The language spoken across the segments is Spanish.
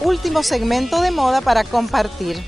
último segmento de moda para compartir.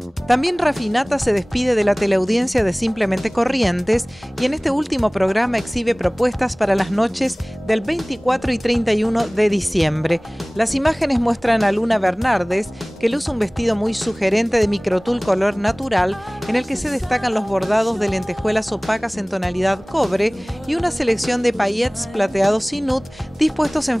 También Rafinata se despide de la teleaudiencia de Simplemente Corrientes y en este último programa exhibe propuestas para las noches del 24 y 31 de diciembre. Las imágenes muestran a Luna Bernardes, que luce un vestido muy sugerente de microtul color natural, en el que se destacan los bordados de lentejuelas opacas en tonalidad cobre y una selección de paillettes plateados sinut dispuestos en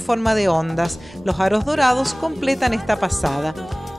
forma de ondas. Los aros dorados completan esta pasada.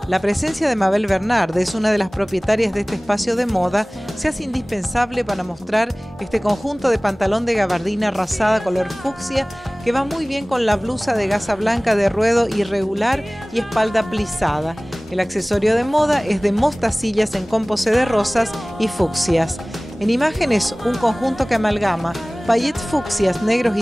La presencia de Mabel Bernardes, una de las propietarias de este espacio de moda, se hace indispensable para mostrar este conjunto de pantalón de gabardina rasada color fucsia que va muy bien con la blusa de gasa blanca de ruedo irregular y espalda plisada. El accesorio de moda es de mostacillas en composé de rosas y fucsias. En imágenes, un conjunto que amalgama paillettes fucsias negros y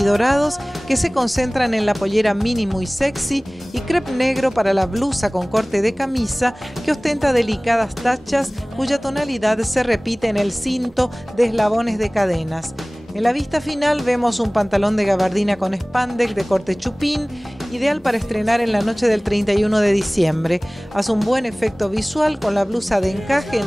dorados que se concentran en la pollera mini muy sexy y crepe negro para la blusa con corte de camisa que ostenta delicadas tachas cuya tonalidad se repite en el cinto de eslabones de cadenas. En la vista final vemos un pantalón de gabardina con spandex de corte chupín, ideal para estrenar en la noche del 31 de diciembre. Hace un buen efecto visual con la blusa de encaje en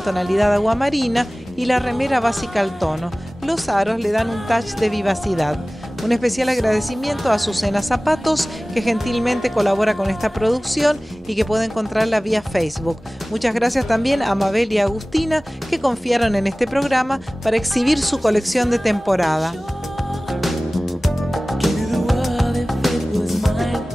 tonalidad aguamarina y la remera básica al tono. Los aros le dan un touch de vivacidad. Un especial agradecimiento a Susana Zapatos, que gentilmente colabora con esta producción y que puede encontrarla vía Facebook. Muchas gracias también a Mabel y Agustina, que confiaron en este programa para exhibir su colección de temporada.